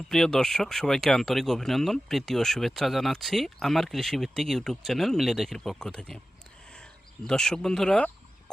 সুপ্রিয় দর্শক, সবাইকে আন্তরিক অভিনন্দন, প্রীতি ও শুভেচ্ছা জানাচ্ছি আমার কৃষিভিত্তিক ইউটিউব চ্যানেল মিলে দেখির পক্ষ থেকে। দর্শক বন্ধুরা,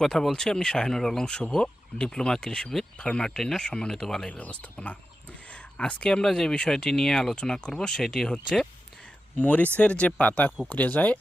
কথা বলছি আমি শাহিনুর আলম শুভ, ডিপ্লোমা কৃষিবিদ, ফার্মার ট্রেনার সম্মানিত বালাই ব্যবস্থাপনা। আজকে আমরা যে বিষয়টি নিয়ে আলোচনা করব সেটি হচ্ছে মরিচের যে পাতা কুকড়ে যায়,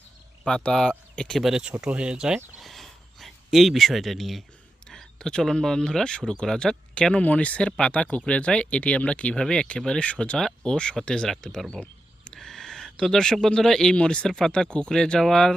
পাতা একেবারে ছোট হয়ে যায়, এই বিষয়টা নিয়ে। তো চলুন বন্ধুরা, শুরু করা যাক। কেন মরিচের পাতা কুকড়ে যায়, এটি আমরা কীভাবে একেবারে সোজা ও সতেজ রাখতে পারব? তো দর্শক বন্ধুরা, এই মরিচের পাতা কুকড়ে যাওয়ার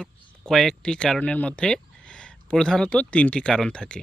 কয়েকটি কারণের মধ্যে প্রধানত তিনটি কারণ থাকে।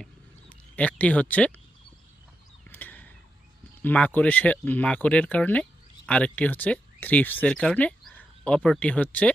একটি হচ্ছে মাকড়ে সে, মাকড়ের কারণে, আরেকটি হচ্ছে থ্রিপসের কারণে, অপরটি হচ্ছে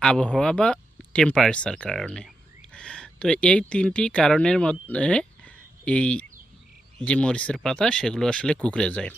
আবহাওয়া বা টেম্পারেচার কারণে। তো এই তিনটি কারণের মধ্যে এই যে মরিচের পাতা, সেগুলো আসলে কুকড়ে যায়।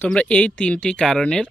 তোমরা এই তিনটি কারণের,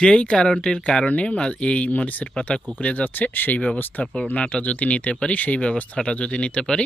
যেই কারণটির কারণে এই মরিচের পাতা কুকড়ে যাচ্ছে, সেই ব্যবস্থাপনাটা যদি নিতে পারি, সেই ব্যবস্থাটা যদি নিতে পারি,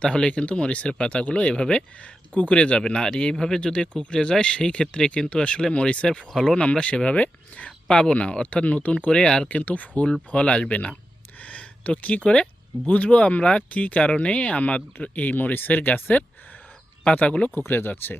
তাহলে কিন্তু মরিচের পাতাগুলো এভাবে কুকড়ে যাবে না। আর এইভাবে যদি কুকড়ে যায়, সেই ক্ষেত্রে কিন্তু আসলে মরিচের ফলন আমরা সেভাবে পাবো না। অর্থাৎ নতুন করে আর কিন্তু ফুল, ফল আসবে না। তো কি করে? বুঝব আমরা কি কারণে আমার এই মরিচের গাছের পাতাগুলো কুকড়ে যাচ্ছে।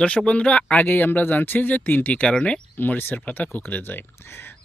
দর্শক বন্ধুরা, আগেই আমরা জানছি যে তিনটি কারণে মরিচের পাতা কুকড়ে যায়।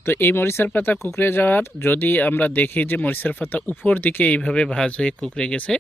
তো এই মরিচের পাতা কুকড়ে যাওয়ার যদি আমরা দেখি যে মরিচের পাতা উপর দিকে এইভাবে ভাজ হয়ে কুকড়ে গেছে,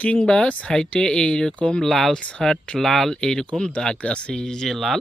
কিংবা সাইটে এইরকম লাল শার্ট লাল এইরকম দাগ আছে যে লাল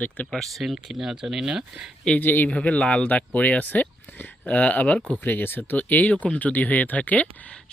দেখতে পাচ্ছেন কি না জানি না। এই যে এইভাবে লাল দাগ পড়ে আছে আবার কুকড়ে গেছে। তো এই রকম যদি হয়ে থাকে,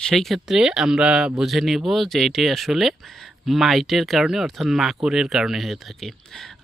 সেই ক্ষেত্রে আমরা বুঝে নিব যে এটি আসলে মাইটের কারণে অর্থাৎ মাকড়ের কারণে হয়ে থাকে।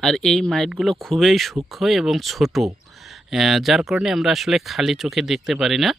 আর এই মাইটগুলো খুবই সূক্ষ্ম এবং ছোট যার কারণে আমরা আসলে খালি চোখে দেখতে পারি না।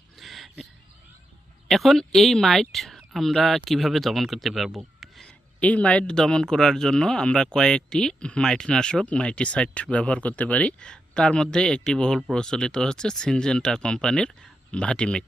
এখন এই মাইট আমরা কীভাবে দমন করতে পারব? এই মাইট দমন করার জন্য আমরা কয়েকটি মাইটনাশক মাইটিসাইড ব্যবহার করতে পারি। তার মধ্যে একটি বহুল প্রচলিত হচ্ছে সিনজেন্টা কোম্পানির ভাটিমিক।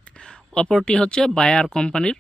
অপরটি হচ্ছে বায়ার কোম্পানির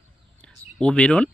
ওবেরন।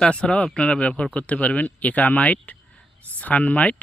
তাছাড়াও আপনারা ব্যবহার করতে পারবেন একামাইট, সানমাইট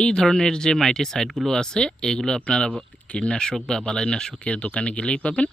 এই ধরনের যে মাইটি সাইটগুলো আছে, এগুলো আপনারা কীটনাশক বা বালাইনাশকের দোকানে গেলেই পাবেন।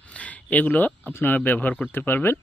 এগুলো আপনারা ব্যবহার করতে পারবেন।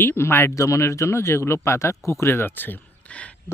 এই মাইট দমনের জন্য যেগুলো পাতা কুকড়ে যাচ্ছে।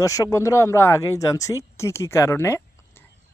দর্শক বন্ধুরা, আমরা আগেই জানছি কি কি কারণে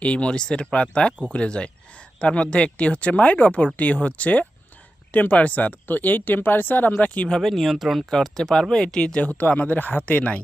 এই মরিচের পাতা কুকড়ে যায়। তার মধ্যে একটি হচ্ছে মাইট অপরটি হচ্ছে টেম্পারেচার। তো এই টেম্পারেচার আমরা কীভাবে নিয়ন্ত্রণ করতে পারব, এটি যেহেতু আমাদের হাতে নাই।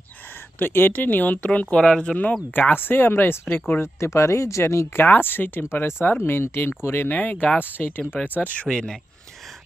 তো এটি নিয়ন্ত্রণ করার জন্য গাছে আমরা স্প্রে করতে পারি জানি গাছ সেই টেম্পারেচার মেনটেন করে নেয়, গাছ সেই টেম্পারেচার শুয়ে নেয়।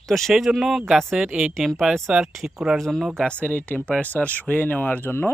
তো সেই জন্য গাছের এই টেম্পারেচার ঠিক করার জন্য, গাছের এই টেম্পারেচার শুয়ে নেওয়ার জন্য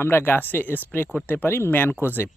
আমরা গাছে স্প্রে করতে পারি ম্যানকোজেব।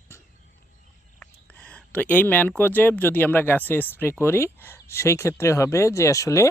তো এই ম্যানকোজেব যদি আমরা গাছে স্প্রে করি, সেই ক্ষেত্রে হবে যে আসলে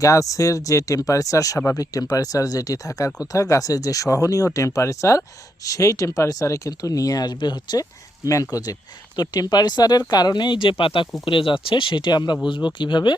গাছের যে টেম্পারেচার স্বাভাবিক টেম্পারেচার যেটি থাকার কথা, গাছের যে সহনীয় টেম্পারেচার সেই টেম্পারেচারে কিন্তু নিয়ে আসবে হচ্ছে ম্যানকোজেব। তো টেম্পারেচারের কারণেই যে পাতা কুকড়ে যাচ্ছে, সেটি আমরা বুঝব কীভাবে?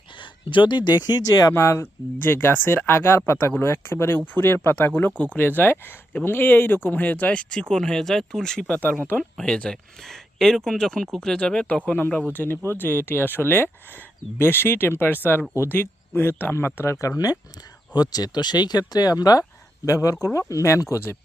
যদি দেখি যে আমার যে গাছের আগার পাতাগুলো, একেবারে উপরের পাতাগুলো কুকড়ে যায় এবং এই রকম হয়ে যায়, চিকন হয়ে যায়, তুলসী পাতার মতন হয়ে যায়। এইরকম যখন কুকড়ে যাবে, তখন আমরা বুঝে নিব যে এটি আসলে বেশি টেম্পারেচার অধিক তাপমাত্রার কারণে হচ্ছে। তো সেই ক্ষেত্রে আমরা ব্যবহার করব ম্যানকোজেব।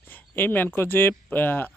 এই ম্যানকোজেব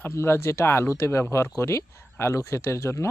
আমরা যেটা আলুতে ব্যবহার করি, আলু ক্ষেতের জন্য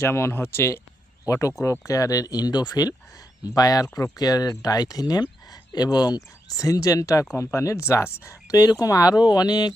যেমন হচ্ছে অটোক্রপ কেয়ারের ইন্ডোফিল, বায়ার ক্রপ কেয়ারের ডাইথিনেম এবং সিনজেন্টা কোম্পানির জাস। তো এরকম আরও অনেক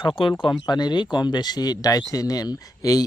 সকল কোম্পানিরই কম বেশি ডাইথিনেম এই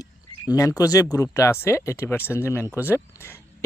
ম্যানকোজেব গ্রুপটা আছে, এইটি পার্সেন্ট যে ম্যানকোজেব,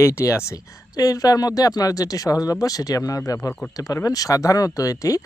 এইটি আছে। এইটার মধ্যে আপনার যেটি সহজলভ্য, সেটি আপনারা ব্যবহার করতে পারবেন। সাধারণত এটি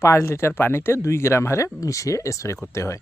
পাঁচ লিটার পানিতে দুই গ্রাম হারে মিশিয়ে স্প্রে করতে হয়।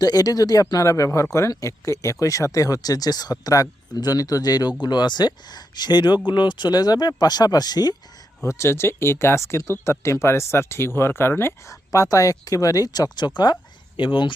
তো এটি যদি আপনারা ব্যবহার করেন, এক- একই সাথে হচ্ছে যে ছত্রাকজনিত যে রোগগুলো আছে, সেই রোগগুলো চলে যাবে। পাশাপাশি হচ্ছে যে এই গাছ কিন্তু তার টেম্পারেচার ঠিক হওয়ার কারণে পাতা একেবারেই চকচকা এবং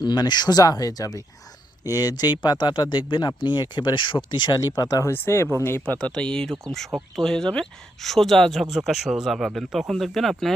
মানে সোজা হয়ে যাবে। যেই পাতাটা দেখবেন আপনি একেবারে শক্তিশালী পাতা হয়েছে এবং এই পাতাটা এইরকম শক্ত হয়ে যাবে, সোজা ঝকঝকা সোজা পাবেন। তখন দেখবেন আপনার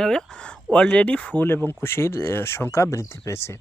অলরেডি ফুল এবং কুশির সংখ্যা বৃদ্ধি পেয়েছে।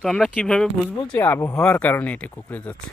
তো আমরা কীভাবে বুঝব যে আবহাওয়ার কারণে এটি কুকড়ে যাচ্ছে?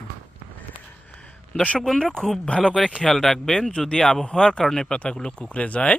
দর্শক বন্ধুরা, খুব ভালো করে খেয়াল রাখবেন, যদি আবহাওয়ার কারণে পাতাগুলো কুকড়ে যায়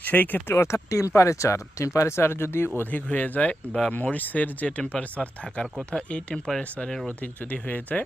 সেই ক্ষেত্রে অর্থাৎ টেম্পারেচার টেম্পারেচার যদি অধিক হয়ে যায় বা মরিচের যে টেম্পারেচার থাকার কথা, এই টেম্পারেচারের অধিক যদি হয়ে যায়,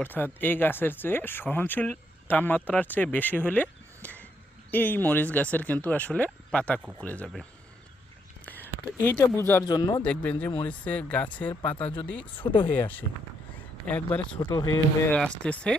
অর্থাৎ এই গাছের চেয়ে সহনশীল তাপমাত্রার চেয়ে বেশি হলে এই মরিচ গাছের কিন্তু আসলে পাতা কুকড়ে যাবে। তো এইটা বোঝার জন্য দেখবেন যে মরিচের গাছের পাতা যদি ছোট হয়ে আসে, একবারে ছোট হয়ে হয়ে আসতেছে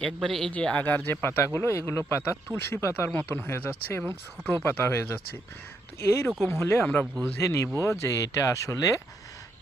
একবারে এই যে আগার যে পাতাগুলো, এগুলো পাতা তুলসী পাতার মতন হয়ে যাচ্ছে এবং ছোট পাতা হয়ে যাচ্ছে। তো এই রকম হলে আমরা বুঝে নিব যে এটা আসলে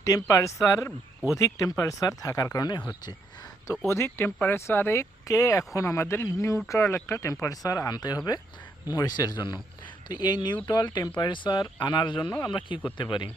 টেম্পারেচার, অধিক টেম্পারেচার থাকার কারণে হচ্ছে। তো অধিক টেম্পারেচারেকে এখন আমাদের নিউট্রাল একটা টেম্পারেচার আনতে হবে? মরিচের জন্য। তো এই নিউট্রাল টেম্পারেচার আনার জন্য আমরা কি করতে পারি?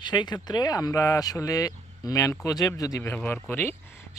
সেই ক্ষেত্রে আমরা আসলে ম্যানকোজেব যদি ব্যবহার করি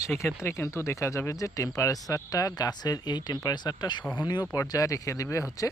সেই ক্ষেত্রে কিন্তু দেখা যাবে যে টেম্পারেচারটা গাছের এই টেম্পারেচারটা সহনীয় পর্যায়ে রেখে দেবে হচ্ছে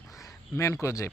ম্যানকোজেব।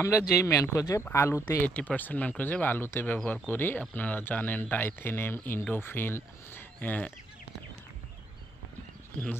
আমরা যেই ম্যানকোজেব আলুতে এইটি পার্সেন্ট ম্যানকোজেব আলুতে ব্যবহার করি, আপনারা জানেন ডাইথেনেম, ইন্ডোফিল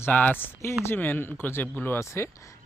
জাস, এই যে ম্যানকোজেবগুলো আছে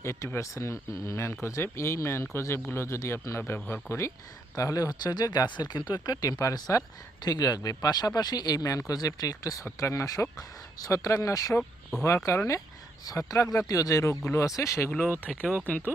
এইটটি পার্সেন্ট ম্যানকোজেব, এই ম্যানকোজেবগুলো যদি আপনারা ব্যবহার করি তাহলে হচ্ছে যে গাছের কিন্তু একটা টেম্পারেচার ঠিক রাখবে। পাশাপাশি এই ম্যানকোজেবটি একটি ছত্রাকনাশক ছত্রাকনাশক হওয়ার কারণে ছত্রাক জাতীয় যে রোগগুলো আছে সেগুলো থেকেও কিন্তু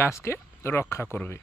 গাছকে রক্ষা করবে।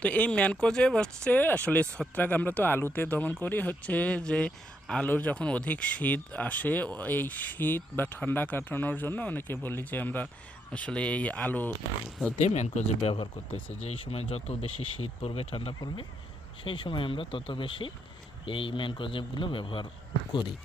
তো এই ম্যানকোজেব হচ্ছে আসলে ছত্রাক আমরা তো আলুতে দমন করি, হচ্ছে যে আলুর যখন অধিক শীত আসে, এই শীত বা ঠান্ডা কাটানোর জন্য অনেকে বলি যে আমরা আসলে এই আলুতে ম্যানকোজেব ব্যবহার করতেছে। যেই সময় যত বেশি শীত পড়বে, ঠান্ডা পড়বে, সেই সময় আমরা তত বেশি এই ম্যানকোজেবগুলো ব্যবহার করি।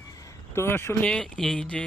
তো আসলে এই যে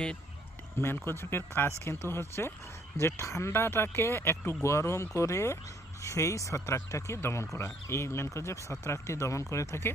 ম্যানকোজেবের কাজ কিন্তু হচ্ছে যে ঠান্ডাটাকে একটু গরম করে সেই ছত্রাকটাকে দমন করা। এই ম্যানকোজেব ছত্রাকটি দমন করে থাকে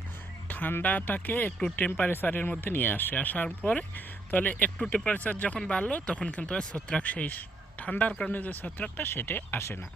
ঠান্ডাটাকে একটু টেম্পারেচারের মধ্যে নিয়ে আসে। আসার পরে তাহলে একটু টেম্পারেচার যখন বাড়লো, তখন কিন্তু ছত্রাক সেই ঠান্ডার কারণে যে ছত্রাকটা সেটা আসে না।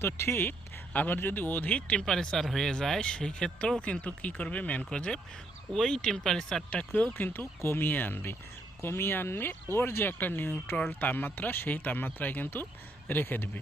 তো ঠিক আবার যদি অধিক টেম্পারেচার হয়ে যায়, সেই ক্ষেত্রেও কিন্তু কি করবে ম্যানকোজেব ওই টেম্পারেচারটাকেও কিন্তু কমিয়ে আনবে। কমিয়ে আনবে, ওর যে একটা নিউট্রাল তাপমাত্রা, সেই তাপমাত্রায় কিন্তু রেখে দেবে।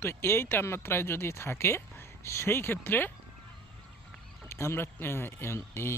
তো এই তাপমাত্রায় যদি থাকে, সেই ক্ষেত্রে আমরা এই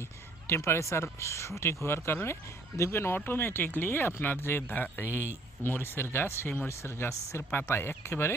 টেম্পারেচার সঠিক হওয়ার কারণে দেখবেন অটোমেটিকলি আপনার যে এই মরিচের গাছ, সেই মরিচের গাছের পাতা একেবারে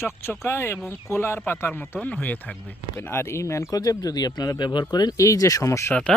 চকচকা এবং কোলার পাতার মতন হয়ে থাকবে। আর এই ম্যানকোজেব যদি আপনারা ব্যবহার করেন, এই যে সমস্যাটা,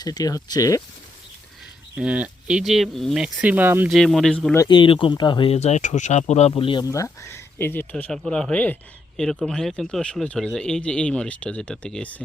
সেটি হচ্ছে এই যে ম্যাক্সিমাম যে মরিচগুলো এইরকমটা হয়ে যায়, ঠোসা পোড়া বলি আমরা, এই যে ঠোসা পোড়া হয়ে এরকম হয়ে কিন্তু আসলে ঝরে যায়। এই যে এই মরিচটা যেটাতে গেছে।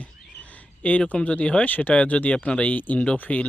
এইরকম যদি হয়, সেটা যদি আপনারা এই ইন্ডোফিল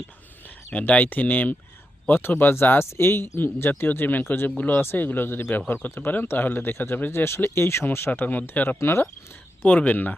ডাইথিনেম অথবা জাস, এই জাতীয় যে ম্যানকোজেবগুলো আছে, এগুলো যদি ব্যবহার করতে পারেন, তাহলে দেখা যাবে যে আসলে এই সমস্যাটার মধ্যে আর আপনারা পড়বেন না।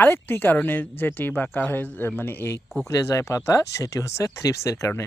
আরেকটি কারণে যেটি বাঁকা হয়ে মানে এই কুকড়ে যায় পাতা, সেটি হচ্ছে থ্রিপসের কারণে।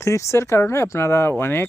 থ্রিপসের কারণে আপনারা অনেক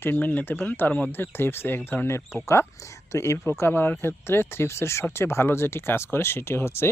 ট্রিটমেন্ট নিতে পারেন, তার মধ্যে থ্রিপস এক ধরনের পোকা। তো এই পোকা মারার ক্ষেত্রে থ্রিপসের সবচেয়ে ভালো যেটি কাজ করে সেটি হচ্ছে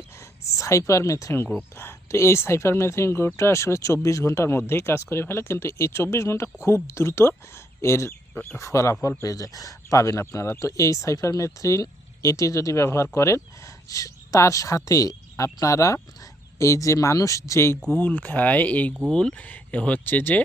সাইপারমেথ্রিন গ্রুপ তো এই সাইপারমেথ্রিন গ্রুপটা আসলে চব্বিশ ঘণ্টার মধ্যেই কাজ করে ফেলে, কিন্তু এই চব্বিশ ঘণ্টা খুব দ্রুত এর ফলাফল পেয়ে যায়, পাবেন আপনারা। তো এই সাইপারমেথ্রিন এটি যদি ব্যবহার করেন, তার সাথে আপনারা এই যে মানুষ যেই গুল খায়, এই গুল হচ্ছে যে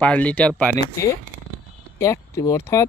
পার লিটার পানিতে এক অর্থাৎ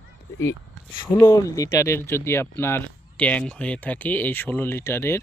ষোলো লিটারের যদি আপনার ট্যাঙ্ক হয়ে থাকে, এই ষোলো লিটারের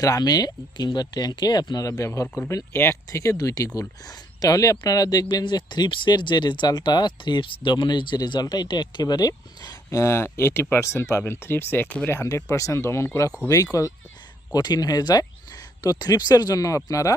ড্রামে কিংবা ট্যাঙ্কে আপনারা ব্যবহার করবেন এক থেকে দুইটি গুল। তাহলে আপনারা দেখবেন যে থ্রিপসের যে রেজাল্টটা, থ্রিপস দমনের যে রেজাল্টটা, এটা একেবারে এইটি পার্সেন্ট পাবেন। থ্রিপস একেবারে হান্ড্রেড পার্সেন্ট দমন করা খুবই কঠিন হয়ে যায়। তো থ্রিপসের জন্য আপনারা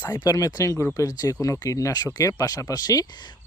সাইপারমেথ্রিন গ্রুপের যে কোনো কীটনাশকের পাশাপাশি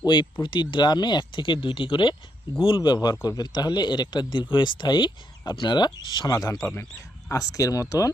ওই প্রতি ড্রামে এক থেকে দুইটি করে গুল ব্যবহার করবেন। তাহলে এর একটা দীর্ঘস্থায়ী আপনারা সমাধান পাবেন। আজকের মতন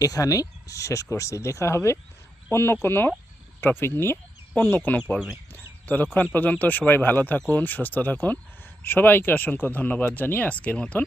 এখানেই শেষ করছি। দেখা হবে অন্য কোনো টপিক নিয়ে অন্য কোনো পর্বে। ততক্ষণ পর্যন্ত সবাই ভালো থাকুন, সুস্থ থাকুন। সবাইকে অসংখ্য ধন্যবাদ জানিয়ে আজকের মতন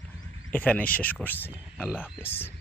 এখানেই শেষ করছি। আল্লাহ হাফিজ।